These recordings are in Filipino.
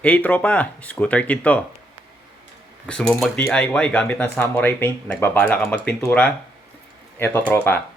Hey tropa, scooter kid to. Gusto mo mag-DIY gamit ng samurai paint? Nagbabala ka magpintura? Eto tropa,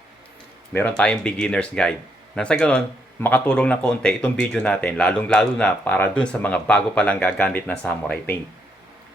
meron tayong beginner's guide. Nang sa ganun, makatulong na konti itong video natin, lalong-lalo na para dun sa mga bago pa lang gagamit ng samurai paint.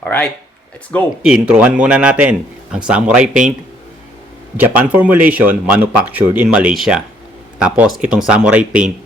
Alright, let's go! Introhan muna natin ang samurai paint Japan formulation manufactured in Malaysia. Tapos itong samurai paint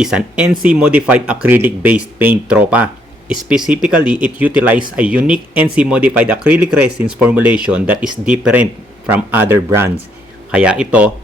is an NC modified acrylic based paint tropa. Specifically, it utilizes a unique NC modified acrylic resins formulation that is different from other brands. Kaya ito,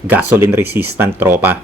gasoline resistant tropa.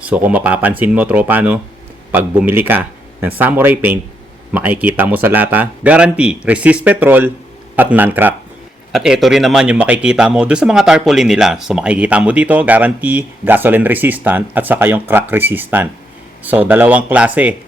So kung mapapansin mo tropa no, pag bumili ka ng samurai paint, makikita mo sa lata, guarantee, resist petrol at non-crack. At ito rin naman yung makikita mo doon sa mga tarpaulin nila. So makikita mo dito, guarantee, gasoline resistant at saka yung crack resistant. So dalawang klase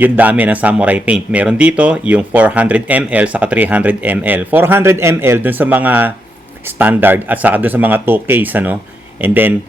yung dami ng samurai paint. Meron dito yung 400 ml saka 300 ml. 400 ml dun sa mga standard at saka dun sa mga 2Ks ano. And then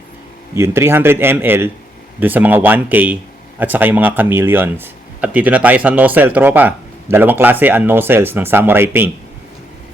yung 300 ml dun sa mga 1K at saka yung mga chameleons. At dito na tayo sa nozzle tropa. Dalawang klase ang nozzles ng samurai paint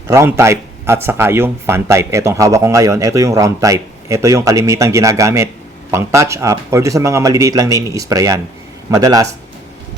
round type at saka yung fan type. Etong hawak ko ngayon, ito yung round type. Ito yung kalimitang ginagamit pang touch up or sa mga maliliit lang na ini-sprayan. Madalas,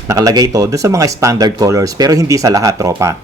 nakalagay ito doon sa mga standard colors pero hindi sa lahat, tropa.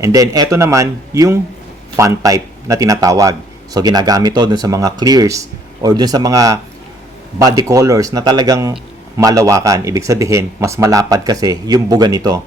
And then, ito naman yung fan type na tinatawag. So, ginagamit to doon sa mga clears or doon sa mga body colors na talagang malawakan. Ibig sabihin, mas malapad kasi yung buga nito.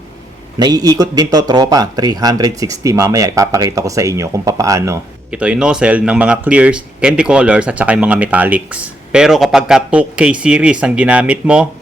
Naiikot din to tropa, 360. Mamaya ipapakita ko sa inyo kung papaano. Ito yung nozzle ng mga clears, candy colors at saka yung mga metallics. Pero kapag ka 2K series ang ginamit mo,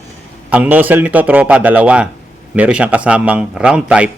ang nozzle nito tropa dalawa. Meron siyang kasamang round type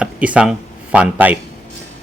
at isang fan type.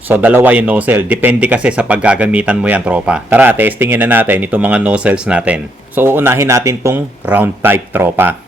So dalawa yung nozzle. Depende kasi sa paggagamitan mo yan tropa. Tara, testingin na natin itong mga nozzles natin. So uunahin natin tong round type tropa.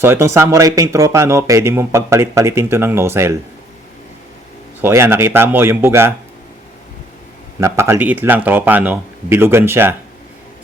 So, itong samurai paint tropa, no, pwede mong pagpalit-palitin to ng nozzle. So, ayan, nakita mo yung buga. Napakaliit lang tropa, no. Bilugan siya.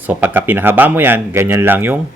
So, pagka pinahaba mo yan, ganyan lang yung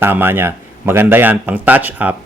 tama niya. Maganda yan, pang touch up,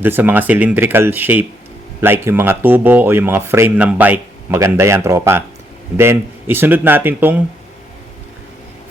dun sa mga cylindrical shape, like yung mga tubo o yung mga frame ng bike. Maganda yan, tropa. Then, isunod natin tong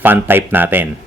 fan type natin.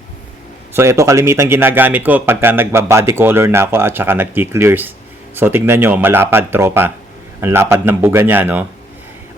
So ito kalimitan ginagamit ko pagka nagba-body color na ako at saka nagki-clears. So tignan nyo, malapad tropa. Ang lapad ng buga niya, no?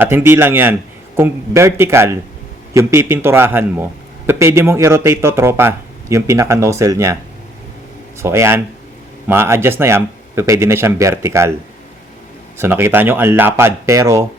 At hindi lang yan. Kung vertical, yung pipinturahan mo, pwede mong i-rotate to tropa, yung pinaka-nozzle niya. So ayan, ma-adjust na yan, pwede na siyang vertical. So nakita nyo, ang lapad, pero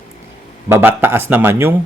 babat taas naman yung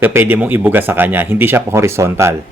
pwede mong ibuga sa kanya. Hindi siya horizontal.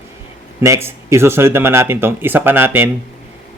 Next, isusunod naman natin tong isa pa natin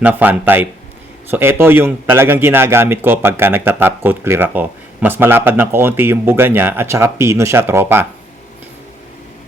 na fan type. So, ito yung talagang ginagamit ko pagka nagta-top coat clear ako. Mas malapad ng kaunti yung buga niya at saka pino siya, tropa.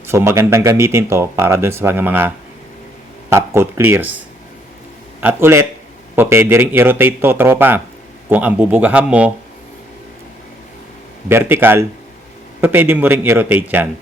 So, magandang gamitin to para dun sa mga, mga top coat clears. At ulit, po pwede ring i-rotate to, tropa. Kung ang bubugahan mo, vertical, po pwede mo ring i-rotate yan.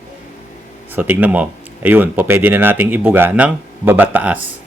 So, tignan mo. Ayun, po pwede na nating ibuga ng babataas.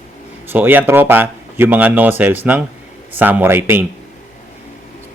So, ayan tropa, yung mga nozzles ng samurai paint.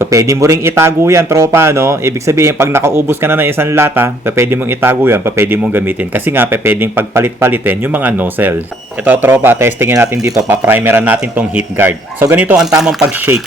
So, pwede mo ring itago yan, tropa, no? Ibig sabihin, pag nakaubos ka na ng isang lata, pwede mong itago yan, pwede mong gamitin. Kasi nga, pwedeng pagpalit-palitin yung mga nozzle. Ito, tropa, testingin natin dito, paprimeran natin tong heat guard. So, ganito ang tamang pag-shake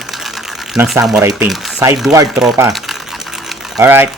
ng samurai paint. Sideward, tropa. Alright.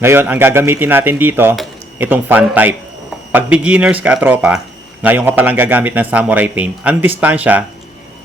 Ngayon, ang gagamitin natin dito, itong fan type. Pag beginners ka, tropa, ngayon ka palang gagamit ng samurai paint, ang distansya,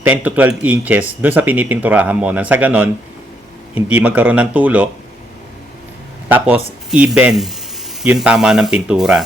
10 to 12 inches dun sa pinipinturahan mo. Nang sa ganon, hindi magkaroon ng tulo. Tapos, even yung tama ng pintura.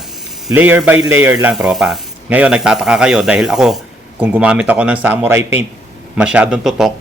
Layer by layer lang, tropa. Ngayon, nagtataka kayo dahil ako, kung gumamit ako ng samurai paint, masyadong tutok.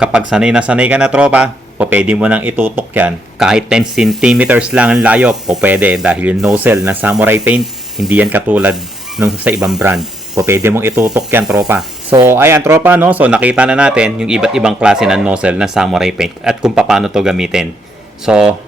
Kapag sanay na sanay ka na, tropa, o pwede mo nang itutok yan. Kahit 10 centimeters lang ang layo, o pwede dahil yung nozzle ng samurai paint, hindi yan katulad nung sa ibang brand. O pwede mong itutok yan, tropa. So, ayan, tropa, no? So, nakita na natin yung iba't ibang klase ng nozzle ng samurai paint at kung paano to gamitin. So,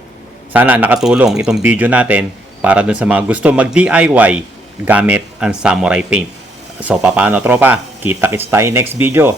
sana nakatulong itong video natin para dun sa mga gusto mag-DIY gamit ang samurai paint. So, paano, tropa? Kita-kits tayo next video.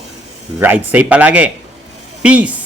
Ride safe palagi. Peace!